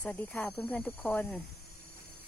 สวัสดีค่ะเพื่อนๆทุกคน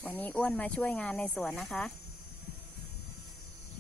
วันนี้อ้วนมาช่วยงานในสวนนะคะ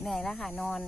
เหนื่อยแล้วค่ะนอน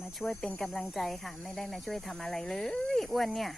มาช่วยเป็นกำลังใจค่ะ ไม่ได้มาช่วยทำอะไรเลย อ้วนเนี่ย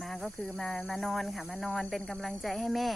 มาก็คือมามานอนค่ะ มานอนเป็นกำลังใจให้แม่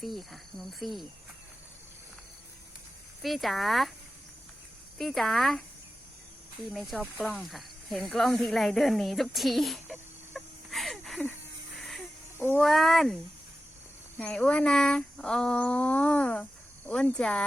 ฟี่ค่ะนุ่นฟี่ ฟี่จ๋า ฟี่จ๋าฟี่ไม่ชอบกล้องค่ะ เห็นกล้องทีไรเดินหนีทุกที อ้วน ไหนอ้วนนะอ๋ออ้วนจ๋า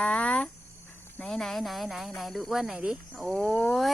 ไหนไหนไหนไหนไหนดูอ้วนไหนดิโอ้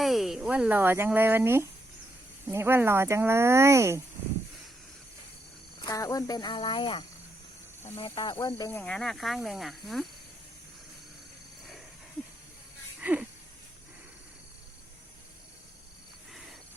ยอ้วนหล่อจังเลยวันนี้ นี่อ้วนหล่อจังเลยตาอ้วนเป็นอะไรอะทำไมตาอ้วนเป็นอย่างนั้นอะข้างหนึ่งอะ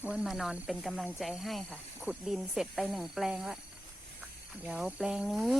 อ้วนมานอนเป็นกำลังใจให้ค่ะ ขุดดินเสร็จไปหนึ่งแปลงละเดี๋ยวแปลงนี้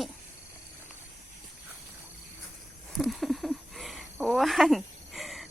อ้วน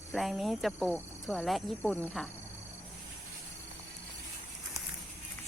แปลงนี้จะปลูกถั่วและญี่ปุ่นค่ะ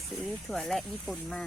ซื้อถั่วและญี่ปุ่นมา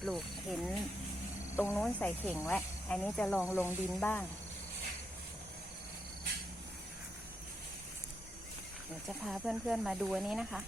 ปลูกเห็นตรงนู้นใส่เข่งไว้ อันนี้จะลองลงดินบ้าง ดี๋ยวจะพาเพื่อนๆมาดูอันนี้นะคะ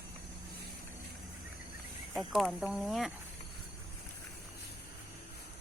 แต่ก่อนตรงนี้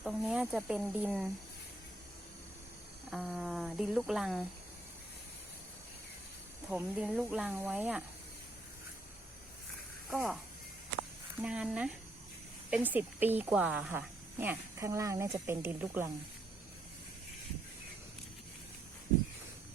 ตรงนี้จะเป็นดินดินลูกลัง ถมดินลูกลังไว้อะ่ะ ก็นานนะ เป็นสิบปีกว่าค่ะ เนี่ย ข้างล่างเนี่ยจะเป็นดินลูกลัง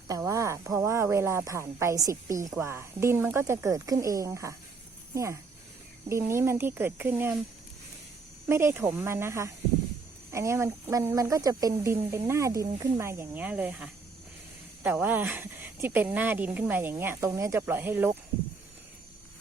แต่ว่าเพราะว่าเวลาผ่านไปสิบปีกว่า ดินมันก็จะเกิดขึ้นเองค่ะ เนี่ย ดินนี้มันที่เกิดขึ้นเนี่ยไม่ได้ถมมันนะคะ อันนี้มันมันมันก็จะเป็นดินเป็นหน้าดินขึ้นมาอย่างเงี้ยเลยค่ะ แต่ว่าที่เป็นหน้าดินขึ้นมาอย่างเงี้ย ตรงเนี้ยจะปล่อยให้ลก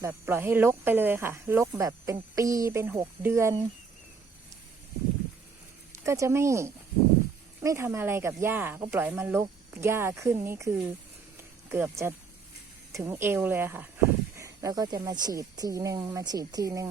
แบบปล่อยให้ลกไปเลยค่ะ ลกแบบเป็นปีเป็นหกเดือน ก็จะไม่ไม่ทำอะไรกับหญ้าก็ปล่อยมันลก หญ้าขึ้นนี่คือเกือบจะถึงเอวเลยค่ะ แล้วก็จะมาฉีดทีหนึ่งมาฉีดทีหนึ่ง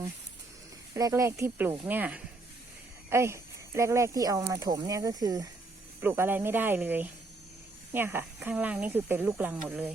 แรก ๆที่ปลูกเนี่ย เอ้ย แรก ๆที่เอามาถมเนี่ยก็คือ ปลูกอะไรไม่ได้เลย เนี่ยค่ะ ข้างล่างนี่คือเป็นลูกลังหมดเลย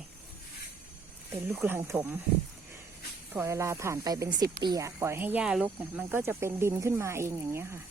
เป็นลูกลังถม พอเวลาผ่านไปเป็นสิบปีอะปล่อยให้หญ้ารกมันก็จะเป็นดินขึ้นมาเองอย่างเงี้ยค่ะ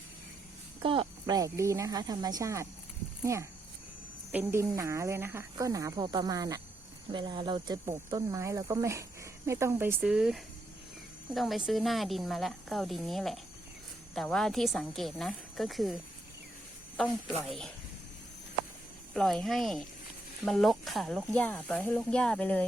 ก็แปลกดีนะคะ ธรรมชาติ เนี่ย เป็นดินหนาเลยนะคะ ก็หนาพอประมาณอะเวลาเราจะปลูกต้นไม้เราก็ไม่ไม่ต้องไปซื้อ ไม่ต้องไปซื้อหน้าดินมาละก็เอาดินนี้แหละ แต่ว่าที่สังเกตนะก็คือต้องปล่อย ปล่อยให้มันลกค่ะลกหญ้าปล่อยให้ลกหญ้าไปเลย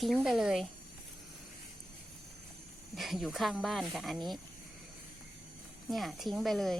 ทิ้งไปเลย อยู่ข้างบ้านค่ะ อันนี้ เนี่ย ทิ้งไปเลย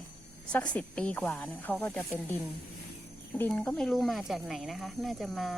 สักสิบปีกว่าเนี่ยเขาก็จะเป็นดิน ดินก็ไม่รู้มาจากไหนนะคะ น่าจะมา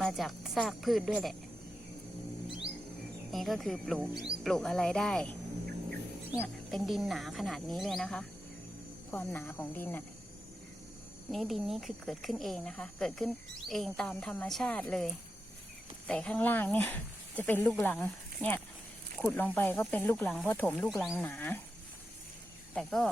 มาจากซากพืชด้วยแหละ นี่ก็คือปลูกปลูกอะไรได้ เนี่ยเป็นดินหนาขนาดนี้เลยนะคะ ความหนาของดินอะ่ะนี่ดินนี้คือเกิดขึ้นเองนะคะ เกิดขึ้นเองตามธรรมชาติเลย แต่ข้างล่างเนี่ยจะเป็นลูกหลัง เนี่ย ขุดลงไปก็เป็นลูกหลังเพราะถมลูกหลังหนา แต่ก็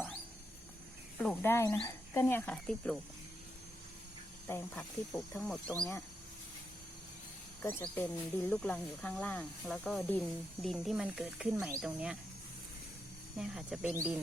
ปลูกได้นะ ก็เนี่ยค่ะ ที่ปลูก ลงผักที่ปลูกทั้งหมดตรงเนี้ยก็จะเป็นดินลูกลังอยู่ข้างล่าง แล้วก็ดินดินที่มันเกิดขึ้นใหม่ตรงเนี้ยเนี่ยค่ะจะเป็นดิน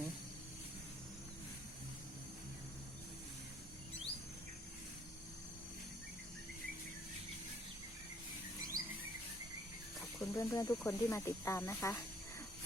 ขอบคุณเพื่อนๆทุกคนที่มาติดตามนะคะ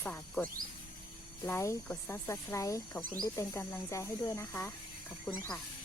ฝากกดไลค์ กด Subscribe ขอบคุณที่เป็นกำลังใจให้ด้วยนะคะ ขอบคุณค่ะ